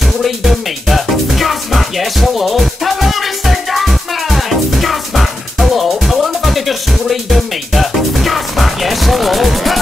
surely the maker. Gasman! Yes, hello? Hello, Mr. Gasman! Gasman! Hello, I wonder if I could just surely the maker. Gasman! Yes, hello? hello.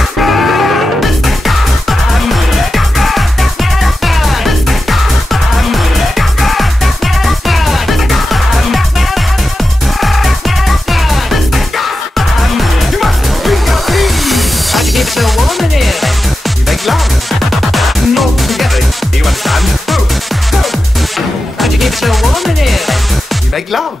How'd you keep so warm in here? We make love.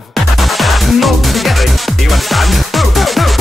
Not together. Do you understand?